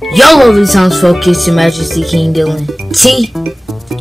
Yo, lovely times, focus, Your Majesty King Dylan T,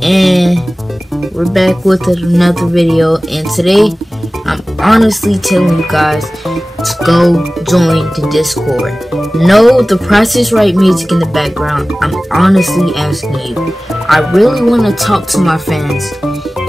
and we're back with another video. And today, I'm honestly telling you guys to go join the Discord. No, the Price is Right music in the background. I'm honestly asking you. I really want to talk to my fans,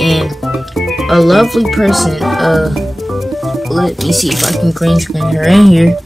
and a lovely person. Uh, let me see if I can green screen her in here.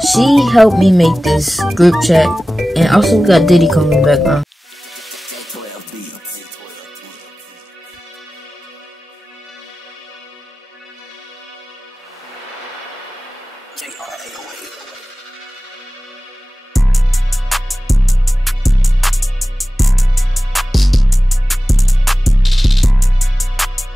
She helped me make this group chat, and also got Diddy in the background.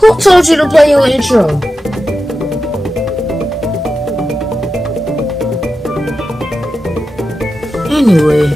Who told you to play your intro? Anyway,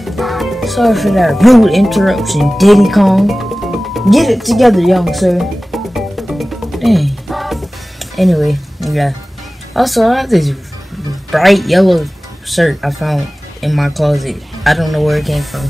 sorry for that rude interruption, Diddy Kong. Get it together, young sir. Dang. Anyway, yeah. Also, I have this bright yellow shirt I found in my closet. I don't know where it came from.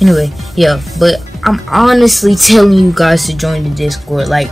Anyway, yeah, but I'm honestly telling you guys to join the Discord. Like,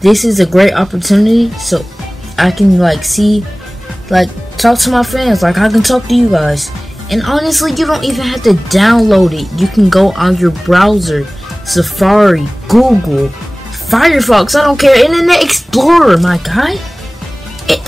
this is a great opportunity so I can like see like talk to my fans like I can talk to you guys. And honestly you don't even have to download it. You can go on your browser Safari Google Firefox I don't care Internet Explorer my guy. It,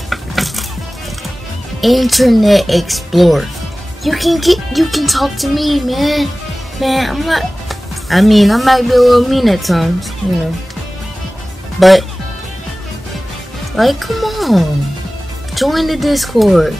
Internet Explorer. You can get you can talk to me man. Man I'm not I mean I might be a little mean at times you know but, like, come on. Join the Discord.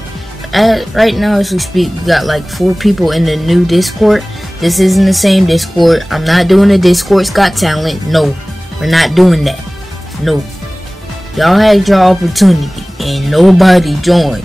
At, right now, as we speak, we got like four people in the new Discord. This isn't the same Discord. I'm not doing the Discord's Got Talent. No, we're not doing that. No. Y'all had your opportunity and nobody joined.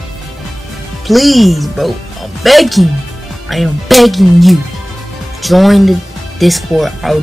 Please, bro. I'm begging. I am begging you. Join the Discord. I,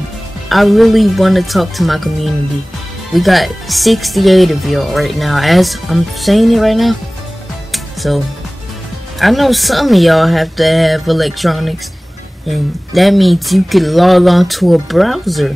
I really want to talk to my community. We got 68 of y'all right now, as I'm saying it right now. So, I know some of y'all have to have electronics, and that means you can log on to a browser.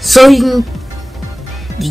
So you can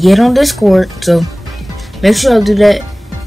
get on Discord, so make sure y'all do that.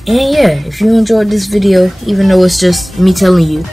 And yeah, if you enjoyed this video, even though it's just me telling you,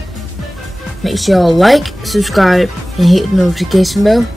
make sure y'all like, subscribe, and hit the notification bell.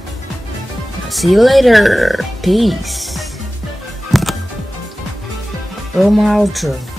See you later. Peace. My outro.